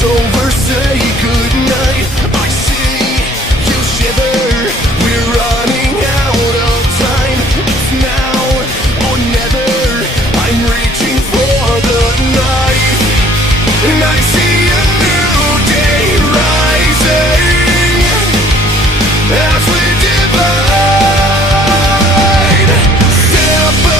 it's over say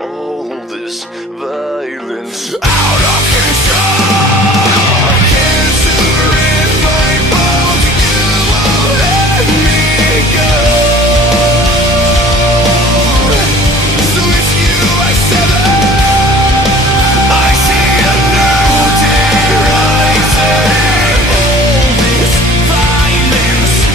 all this violence out of control.